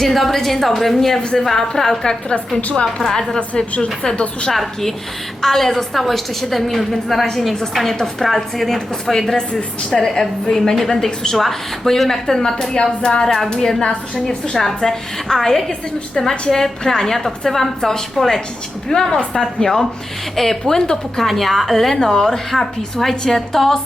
Dzień dobry, dzień dobry. Mnie wzywa pralka, która skończyła prać. Zaraz sobie przerzucę do suszarki, ale zostało jeszcze 7 minut, więc na razie niech zostanie to w pralce. Jedynie tylko swoje dresy z 4F wyjmę, nie będę ich suszyła, bo nie wiem jak ten materiał zareaguje na suszenie w suszarce. A jak jesteśmy przy temacie prania, to chcę Wam coś polecić. Kupiłam ostatnio e, płyn do pukania Lenor Happy. Słuchajcie, to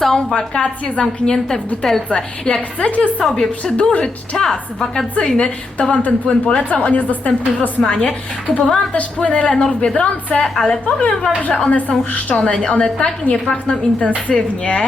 są wakacje zamknięte w butelce. Jak chcecie sobie przedłużyć czas wakacyjny, to Wam ten płyn polecam. On jest dostępny w Rossmanie. Kupowałam też płyny Lenor w Biedronce, ale powiem Wam, że one są szczone. One tak nie pachną intensywnie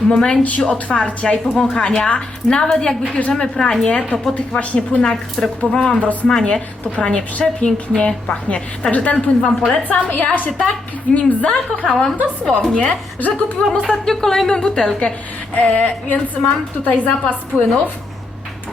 w momencie otwarcia i powąchania. Nawet jak wybierzemy pranie, to po tych właśnie płynach, które kupowałam w Rossmanie, to pranie przepięknie pachnie. Także ten płyn Wam polecam. Ja się tak w nim zakochałam dosłownie, że kupiłam ostatnio kolejną butelkę. E, więc mam tutaj zapas płynów.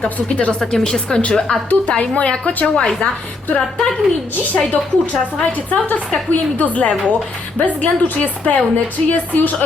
Kapsułki też ostatnio mi się skończyły. A tutaj moja kocia łajza, która tak mi dzisiaj dokucza, słuchajcie, cały czas skakuje mi do zlewu, bez względu czy jest pełny, czy jest już, yy,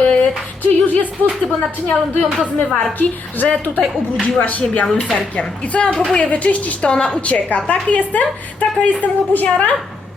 czy już jest pusty, bo naczynia lądują do zmywarki, że tutaj ubrudziła się białym serkiem. I co ja próbuję wyczyścić, to ona ucieka. Tak jestem? Taka jestem łobuziara?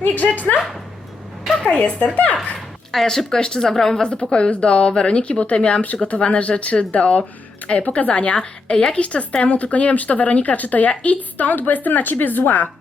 Niegrzeczna? Taka jestem, tak. A ja szybko jeszcze zabrałam Was do pokoju do Weroniki, bo tutaj miałam przygotowane rzeczy do pokazania. E, jakiś czas temu, tylko nie wiem czy to Weronika, czy to ja, idź stąd, bo jestem na Ciebie zła.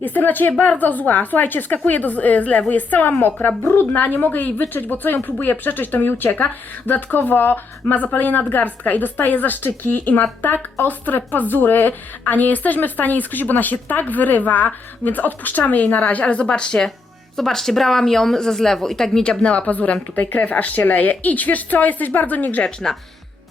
Jestem na Ciebie bardzo zła. Słuchajcie, skakuję do e, zlewu, jest cała mokra, brudna, nie mogę jej wyczyć, bo co ją próbuję przeczyć, to mi ucieka. Dodatkowo ma zapalenie nadgarstka i dostaje zaszczyki i ma tak ostre pazury, a nie jesteśmy w stanie jej skusić, bo ona się tak wyrywa, więc odpuszczamy jej na razie, ale zobaczcie, Zobaczcie, brałam ją ze zlewu i tak mi dziabnęła pazurem tutaj, krew aż się leje. Idź, wiesz co, jesteś bardzo niegrzeczna.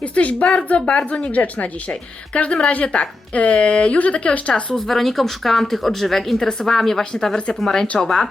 Jesteś bardzo, bardzo niegrzeczna dzisiaj. W każdym razie tak, e, już od jakiegoś czasu z Weroniką szukałam tych odżywek, interesowała mnie właśnie ta wersja pomarańczowa,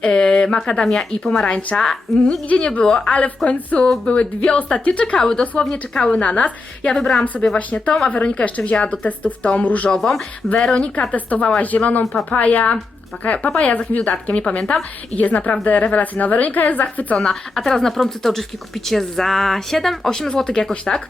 e, makadamia i pomarańcza. Nigdzie nie było, ale w końcu były dwie ostatnie, czekały, dosłownie czekały na nas. Ja wybrałam sobie właśnie tą, a Weronika jeszcze wzięła do testów tą różową. Weronika testowała zieloną papaja, Paka- Papaja z jakimś dodatkiem, nie pamiętam. I jest naprawdę rewelacyjna. Weronika jest zachwycona. A teraz na promce te odżywki kupicie za 7-8 zł jakoś tak.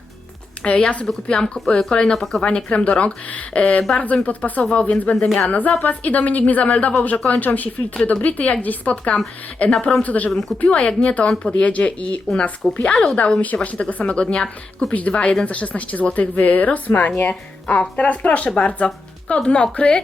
E, Ja sobie kupiłam e, kolejne opakowanie krem do rąk. E, Bardzo mi podpasował, więc będę miała na zapas. I Dominik mi zameldował, że kończą się filtry do Brity. Jak gdzieś spotkam na promce, to żebym kupiła. Jak nie, to on podjedzie i u nas kupi. Ale udało mi się właśnie tego samego dnia kupić dwa, jeden za 16 zł w Rossmanie. O, teraz proszę bardzo. Kod mokry,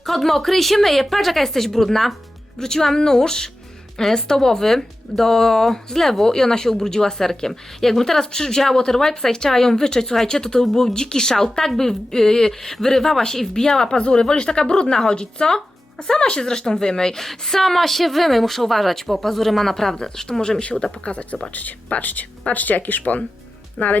Kod mokry i się myje. Patrz, jaka jesteś brudna. Wrzuciłam nóż e, stołowy do zlewu i ona się ubrudziła serkiem. Jakbym teraz wzięła water wipesa i chciała ją wyczyć, słuchajcie, to to był dziki szał. Tak by yy, wyrywała się i wbijała pazury. Wolisz taka brudna chodzić, co? A sama się zresztą wymyj. Sama się wymyj. Muszę uważać, bo pazury ma naprawdę. Zresztą może mi się uda pokazać. Zobaczcie. Patrzcie. Patrzcie, jaki szpon. No ale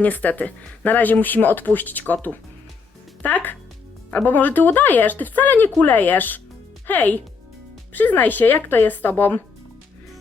niestety. Na razie musimy odpuścić kotu. Tak? Albo może ty udajesz, ty wcale nie kulejesz. Hej, przyznaj się, jak to jest z tobą?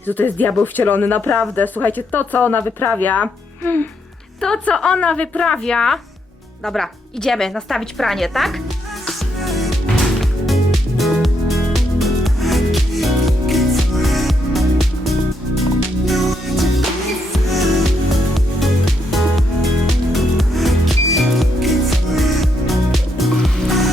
Jezu, to jest diabeł wcielony, naprawdę. Słuchajcie, to co ona wyprawia. hmm, To co ona wyprawia. Dobra, idziemy nastawić pranie, tak?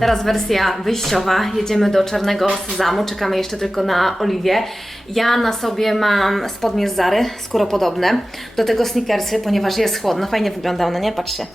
Teraz wersja wyjściowa. Jedziemy do czarnego sezamu. Czekamy jeszcze tylko na Oliwię. Ja na sobie mam spodnie z Zary, skóropodobne. Do tego sneakersy, ponieważ jest chłodno. Fajnie wygląda one, nie? Patrzcie.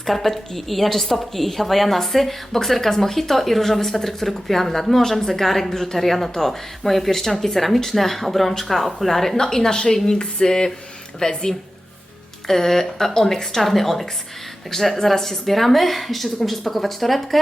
Skarpetki, i, znaczy stopki i hawaianasy, bokserka z mojito i różowy sweter, który kupiłam nad morzem, zegarek, biżuteria, no to moje pierścionki ceramiczne, obrączka, okulary, no i naszyjnik z Wezi. Yy, Onyx, czarny Onyx. Także zaraz się zbieramy. Jeszcze tylko muszę spakować torebkę.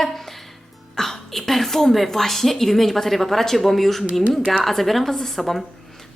O, i perfumy właśnie i wymienić baterię w aparacie, bo mi już mi miga, a zabieram Was ze sobą.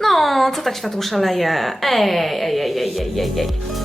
No, co tak światło szaleje? Ej, ej, ej, ej, ej, ej, ej.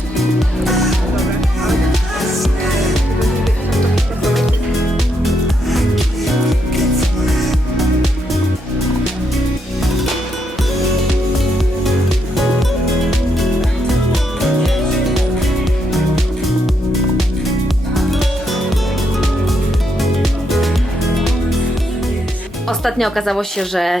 Ostatnio okazało się, że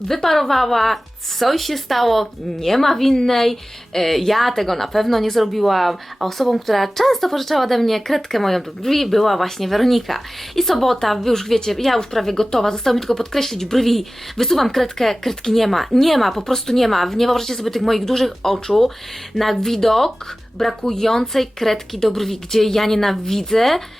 wyparowała, coś się stało, nie ma winnej, e, ja tego na pewno nie zrobiłam, a osobą, która często pożyczała ode mnie kredkę moją do brwi była właśnie Weronika. I sobota, wy już wiecie, ja już prawie gotowa, zostało mi tylko podkreślić brwi, wysuwam kredkę, kredki nie ma, nie ma, po prostu nie ma, nie wyobraźcie sobie tych moich dużych oczu na widok brakującej kredki do brwi, gdzie ja nienawidzę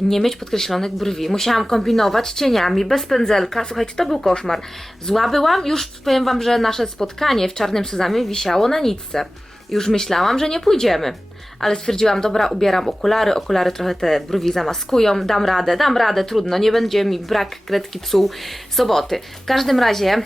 nie mieć podkreślonych brwi. Musiałam kombinować cieniami, bez pędzelka. Słuchajcie, to był koszmar. Zła byłam, już powiem Wam, że nasze spotkanie w Czarnym Sezamie wisiało na nitce. Już myślałam, że nie pójdziemy. Ale stwierdziłam, dobra, ubieram okulary, okulary trochę te brwi zamaskują, dam radę, dam radę, trudno, nie będzie mi brak kredki psuł soboty. W każdym razie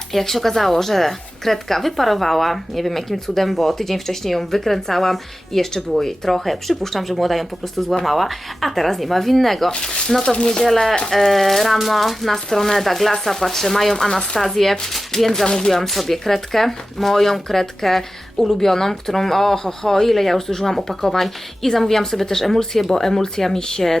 jak się okazało, że kredka wyparowała, nie wiem jakim cudem, bo tydzień wcześniej ją wykręcałam i jeszcze było jej trochę. Przypuszczam, że młoda ją po prostu złamała, a teraz nie ma winnego. No to w niedzielę e, rano na stronę Douglasa patrzę, mają Anastazję, więc zamówiłam sobie kredkę, moją kredkę ulubioną, którą o ho, ile ja już zużyłam opakowań i zamówiłam sobie też emulsję, bo emulsja mi się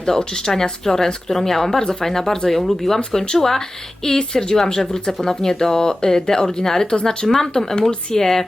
do oczyszczania z Florence, którą miałam, bardzo fajna, bardzo ją lubiłam, skończyła i stwierdziłam, że wrócę ponownie do y, The Ordinary, to znaczy mam tą emulsję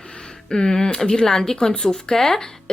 mm, w Irlandii, końcówkę.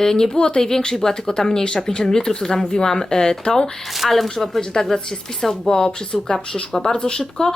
Y, Nie było tej większej, była tylko ta mniejsza, 50 ml, to zamówiłam y, tą, ale muszę Wam powiedzieć, że Douglas się spisał, bo przesyłka przyszła bardzo szybko.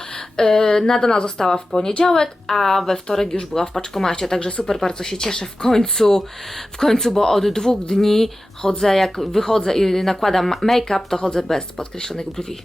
Y, Nadana została w poniedziałek, a we wtorek już była w paczkomacie, także super, bardzo się cieszę w końcu, w końcu, bo od dwóch dni chodzę, jak wychodzę i nakładam make-up, to chodzę bez podkreślonych brwi.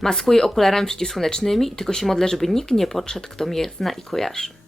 Maskuję okularami przeciwsłonecznymi i tylko się modlę, żeby nikt nie podszedł, kto mnie zna i kojarzy.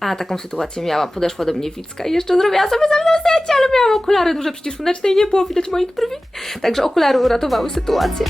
A taką sytuację miała, podeszła do mnie Wicka i jeszcze zrobiła sobie ze mną zdjęcie, ale miałam okulary duże przeciwsłoneczne i nie było widać moich brwi. Także okulary uratowały sytuację.